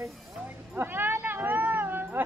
Wala, oh.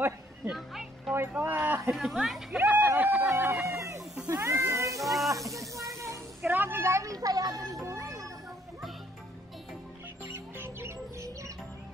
Oy! Koy! Naman. Grabe guys, may saya din doon.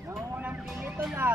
Nangungunang pinito na.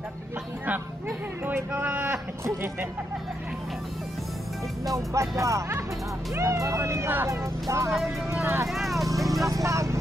Sa Pilipinas. Koy, koy! Itlog badwa. Babalik ka. Babalik ka. Itlog lang.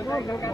Ito ka.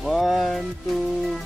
One, two.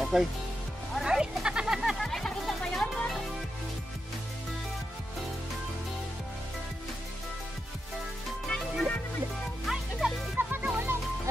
Okay.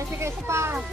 Ay, sige, isa pa.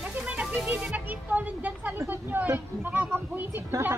Kasi may nagbibideo na kistolen dyan sa likod nyo eh. Nakakambuisit siya.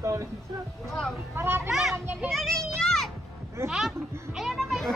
Stolen. Wow, parati na lang yan. Pinaling yan! Ha? Ayun na may.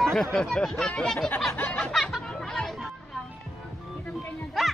Ah!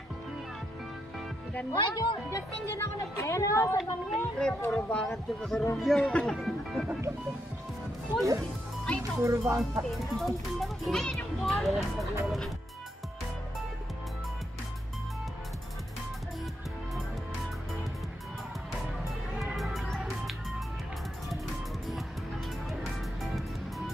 Ganda. Uy, yung Justin dyan ako nag Ayan na, sa banyan. Pre, puro bakit ko sa Romeo. Puro bakit. Ayun yung ball.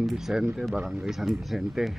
San Vicente, Barangay San Vicente.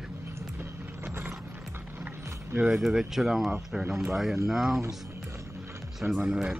Dire-diretso lang after ng bayan ng San Manuel.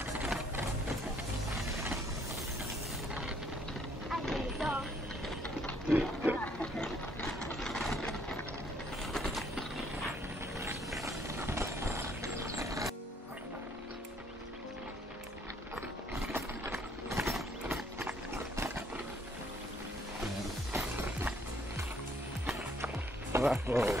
Road.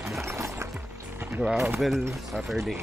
Gravel Saturday.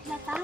Ay, matlatan?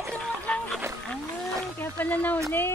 Ay, tumawag lang. Ah, kaya pala nauli.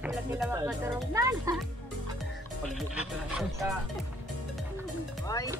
Wala kila magpaturong nana.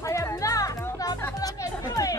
Ayan na! Sabi ko lang kayo eh.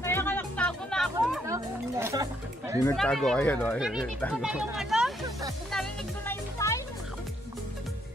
Kaya ka nagtago na ako. Yung nagtago, ayun, ayun, Narinig ko na yung ano.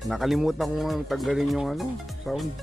Nakalimutan ko nga tanggalin yung ano, sound.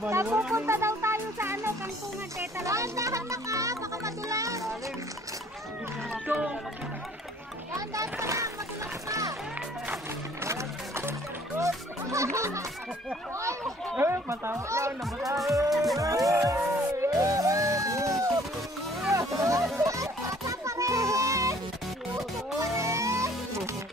Napupunta daw tayo sa ano, Kangkungan, Teta. Dahan na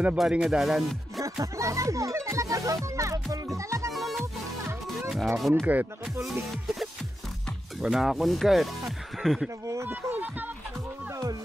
na bali nga dalan. Wala po, talagang luto na. Talagang luluto na. Nakakungkit. Nakapuldi. Nakakungkit. Nabudol. Nabudol.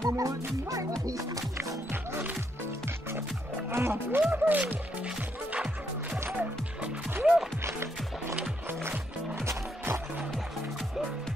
Ginawa din mo.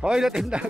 Hoy, latindag.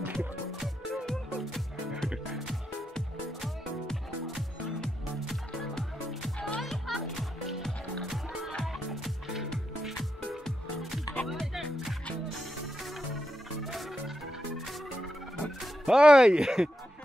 Hoy!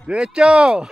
Diretso!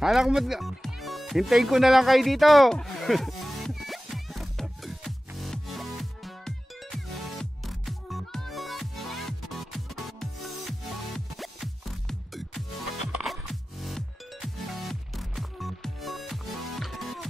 Anak mo, hintayin ko na lang kayo dito.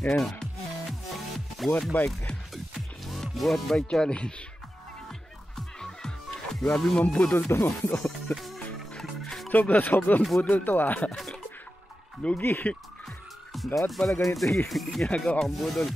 Yan. Buhat bike. Buhat bike challenge. Grabe mambudol to mga to. sobra sobrang budol to ah. Lugi. Dapat pala ganito yung ginagawa kang budol.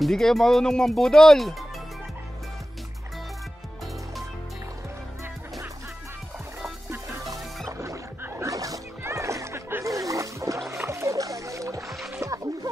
Hindi kayo marunong mambudol.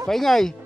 Paingay.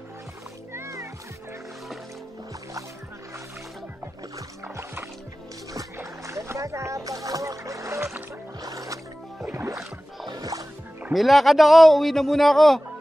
May lakad ako, uwi na muna ako.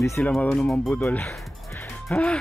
Hindi sila marunong mambudol. Ah.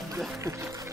Hindi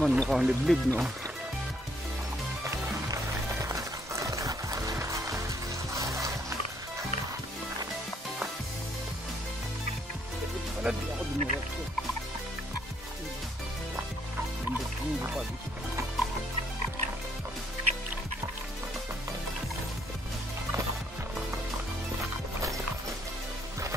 naman mukhang liblib, no?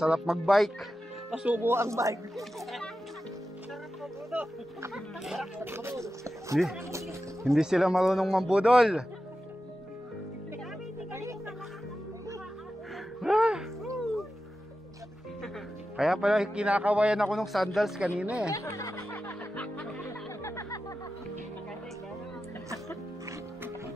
Masarap magbike. Pasubo ang bike. Hindi, hindi sila marunong mambudol. Ah. Kaya pala kinakawayan ako ng sandals kanina eh.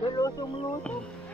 Lusong lusong.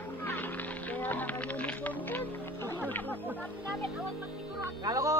Kala ko,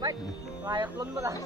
bike. Triathlon mo lang.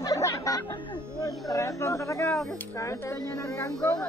Triathlon talaga. Kahit niya ng ganggong.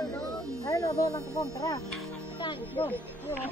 Ay, labo lang ko tara.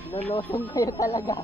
Lulosong kayo talaga.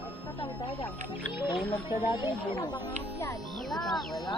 Tulog sa dati, hindi mo. Wala.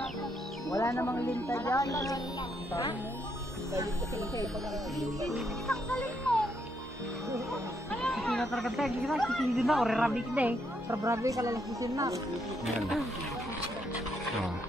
Wala namang linta dyan. Tinatarkat tayo, kita kisilin na, orerabik na eh. Trabrabe ka lang kisil na. Yan. Oh.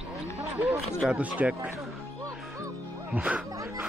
Status check.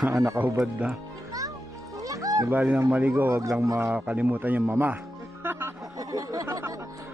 Nakahubad na. Di bali ng maligo, wag lang makalimutan yung mama.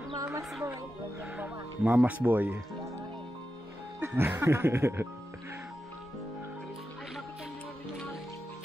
Mamas boy. Mama's boy.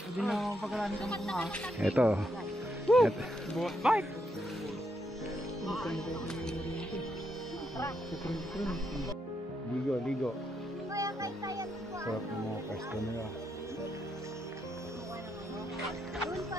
Hindi na mga. Ito. Ito. Bike! Ligo, ligo. Sarap ng mga pwesto nila.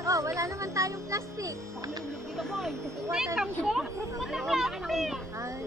Oh, wala naman tayong plastic. Hindi, kampo. Wala plastic. Ay.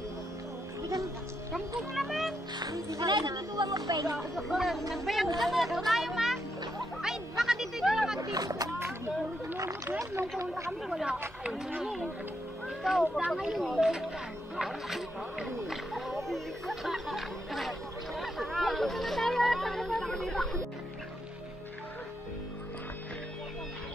Kampo mo naman. Ano, nagagawa mo ba? Nagbayag ka ba? Tayo ma. Ay, baka dito ito lang dito. Nung pumunta kami, wala. Ikaw, dama yun eh. Na.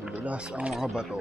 Madulas ang mga bato.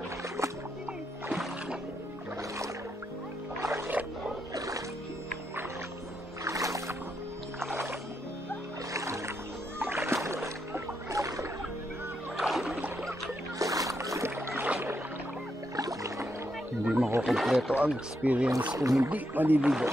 Makukompleto ang experience kung hindi maliligo.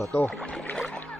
Bato.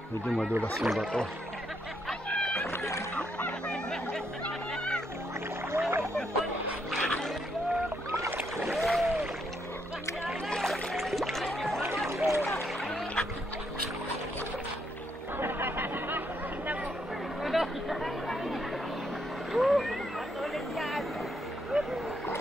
Medyo madulas yung bato.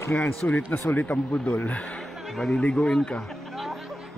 Yan, sulit na sulit ang budol. Maliliguin ka.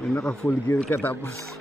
Naka full gear ka tapos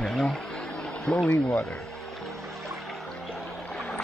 Ayan o. Flowing water.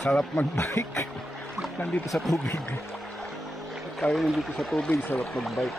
Sarap mag-bike. nandito sa tubig. Tayo nandito sa tubig, sarap mag-bike.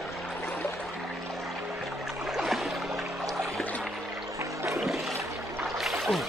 Oh.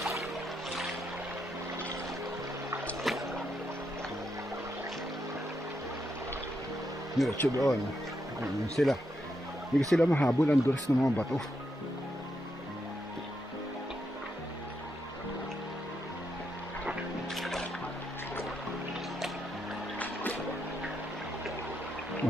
Diretso doon. Ayun sila. Hindi sila mahabol ang duras ng mga bato.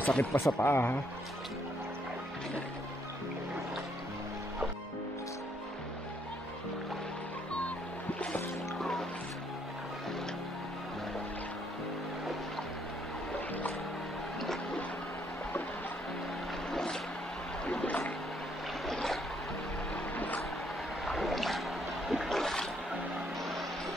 Masakit pa sa paa ha.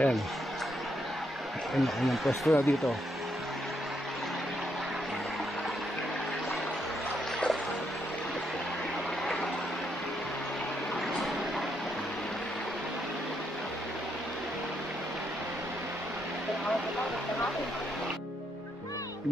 Ayan. Ayan, ayan, pwesto na dito.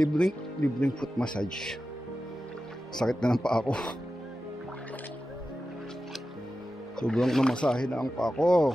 Libreng libreng foot massage. Sakit na ng paa ko. Sobrang namasahe na ang paa ko.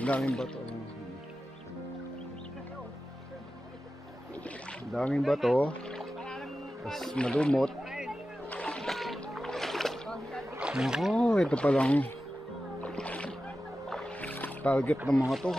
Ang daming bato. Ang daming bato. Tapos malumot. Nako, ito palang target ng mga to.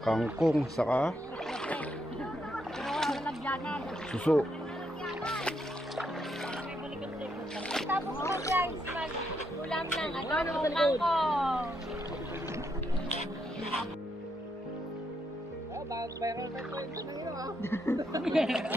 Kangkong saka suso Tapos po guys, mag ulam ng ano, kangko.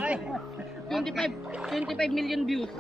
Ay, 25, 25 million views.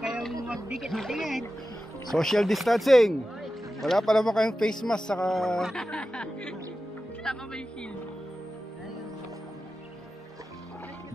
Kaya magdikit-dikit. social distancing wala pa naman kayong face mask saka Tama ba yung shield?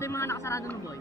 Ito yung mga nakasarado mo, boy.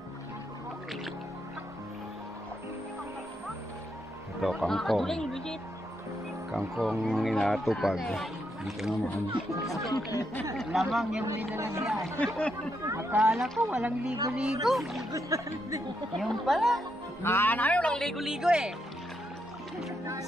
ito kangkong Tuling, Bridget. kangkong inatupag dito naman Lamang yung nilalagyan. Akala ko walang ligo-ligo. yung pala. Ah, namin walang ligo-ligo eh.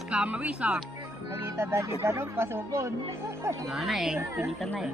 Scammeries ah. Nakita dali ka nung pasupon. Wala na eh. Pilitan na eh.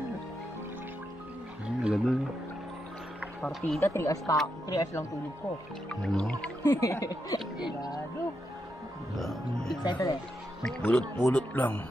Hmm, ganda na. Partida, 3 hours, pa, 3 hours lang tulog ko. ano dami Excited eh. pulot-pulot lang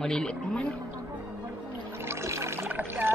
Maliliit naman. Lipat ka.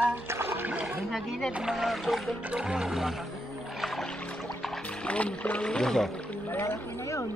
Yung sa gilid, mga tubig ko. Ah. Malalaki na yun.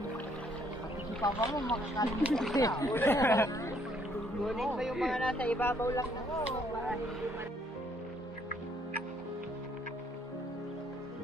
Papa mo, makakalimutan ka. Ngunit pa yung mga nasa ibabaw lang na mo. Para hindi man...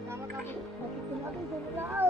Sama kami. Bakit natin sa nalaw?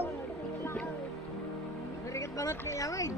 Narigat bangat kay Yawin.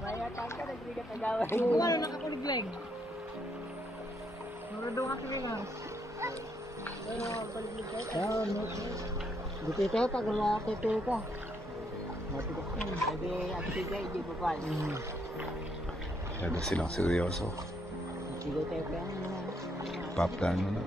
Mayatan ka, nagrigat ang gawin. Kung ano nakakuligleg? Marado ka Pilipinas. Dito ito, tagal ito ka. Matigas na. Sabi, at sigay, di ba pa? Masyado silang seryoso. Pa. Paptan mo na.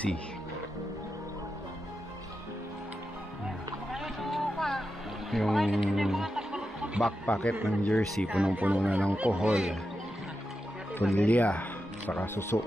Busy. Yung back pocket ng jersey punong-puno na ng kohol, tulya, saka suso.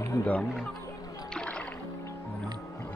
Ang dami.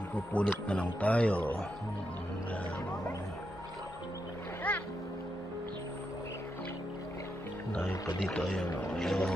Pupulot na lang tayo. Dahil pa dito, ayun, oh, ayun.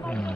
Hmm.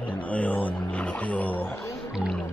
Ayun, ayun, yun ako, hmm.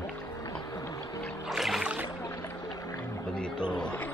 Ayun pa dito,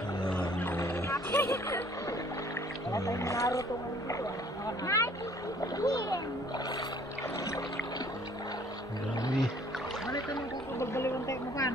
ayun, oh. Dami. Ano ito nung kukubagbaliwan tayo mo kan?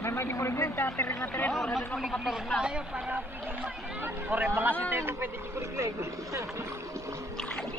May maging kuliglig, tatiri na tiri. Oo, magkuliglig tayo para pwede mag- Ore, baka si Teto pwede si kuliglig.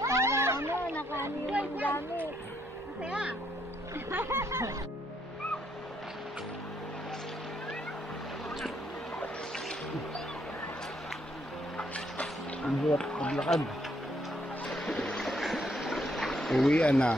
Para ano, nakaniwa yung dami. Masaya. Ang hirap maglakad. Uwian na.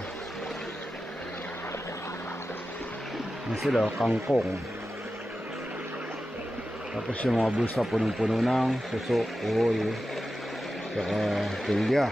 Yan sila, kangkong. Tapos yung mga bulsa punong-puno ng suso, uhol, saka tulya.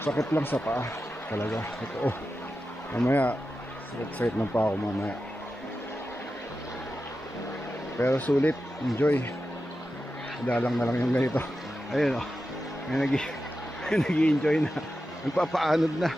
Sakit lang sa paa. Talaga. Ito, oh. Mamaya, sakit-sakit na pa ako mamaya. Pero sulit, enjoy. Dalang na lang yung ganito. Ayun oh. May nag nag-enjoy na. Nagpapaanod na.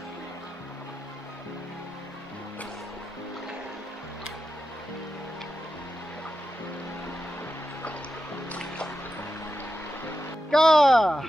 Ka!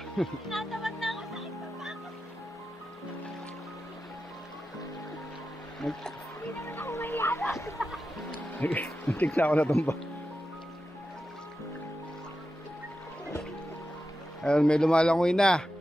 Natawag na ako sa ito. Nag- Hindi naman ako mayara. Muntik na ako natumba. Ayun, may lumalangoy na.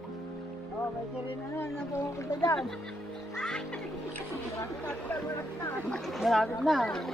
那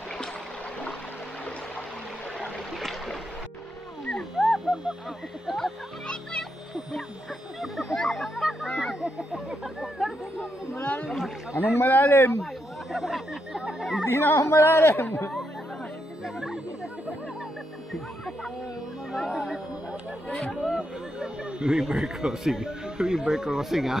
River crossing. River crossing ah.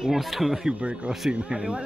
Kumusta ang river crossing na yan?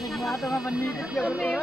Nagmato ka panmitit ka ulit.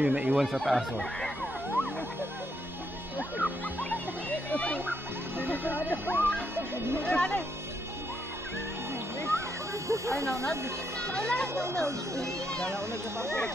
yung naiwan sa taas oh. Ay, naunad. Wala, no, no. Dalaunag sa papel.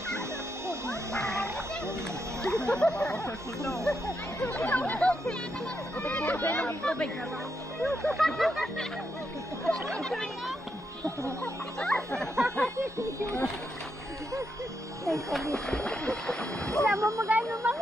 Wala mo magayon lumangoy.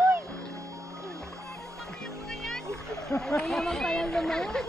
Ayaw naman pala lumangoy.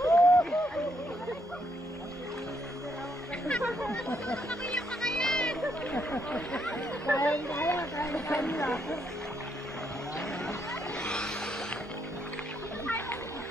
Kaya, kaya, kaya, kaya.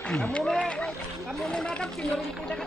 Kamu na, kamu na natap, sinurin kita ka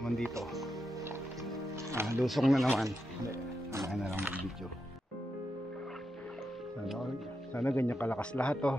naman dito. Ah, lusong na naman. Hindi, na lang mag-video. Sana, sana ganyan kalakas lahat oh.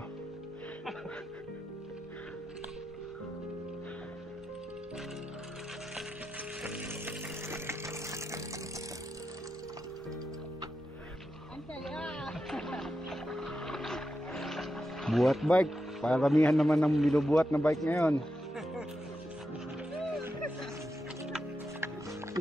Buhat bike. Paramihan naman ng binubuhat na bike ngayon.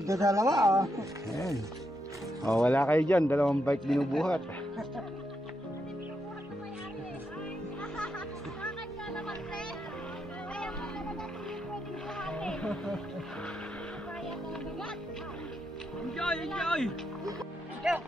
Tigda dalawa, oh. Ayan. Oh, wala kayo dyan. Dalawang bike binubuhat.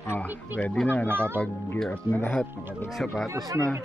Ah, ready na. Nakapag-gear up na lahat. Nakapag-sapatos na.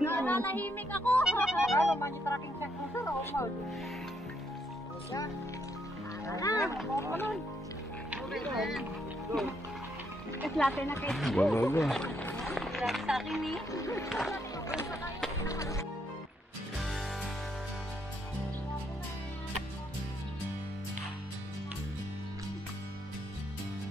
Nananahimik ako. Ano, man yung tracking check mo sa. Kaslate na kayo. Go, go, go. Sa akin eh.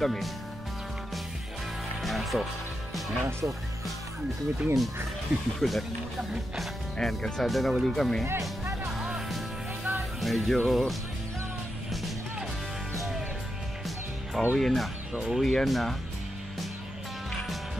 Kami. May aso. May aso. Hindi tumitingin. Ayan, kalsada na uli kami. Medyo pauwi na. So, uwian na.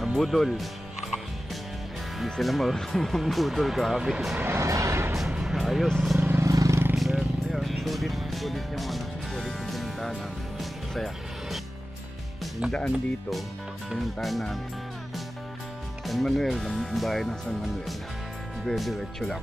Nabudol. Hindi sila mambudol grabe. Ayos. Sulit, sulit yung ano, sulit yung pinuntahan namin. Yung daan dito, pinuntahan namin. San Manuel, ang bahay ng San Manuel. Dire-diretso lang.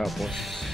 Tapos,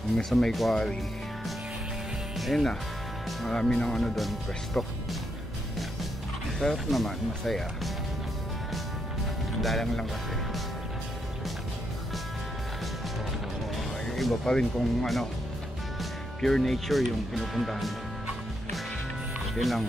hanggang sa may quarry. Ayun na. Marami ng ano doon, pwesto. Sarap naman, masaya. Dalang lang kasi. So, iba pa rin kung ano, pure nature yung pinupuntahan mo. Yun lang,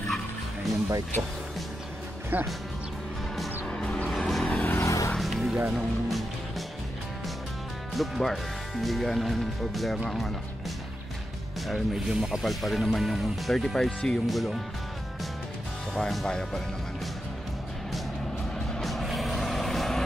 yung bike ko. Hindi ganong look bar. Hindi ganong problema ang ano. Dahil medyo makapal pa rin naman yung 35C yung gulong. So kayang kaya pa rin naman.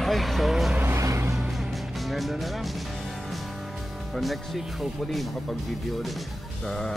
Okay, so ganda na lang. So next week, hopefully makapag-video ulit sa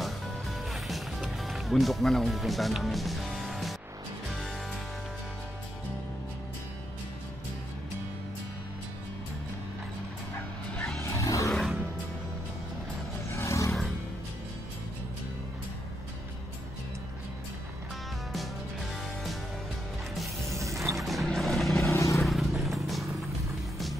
bundok na lang pupuntahan namin.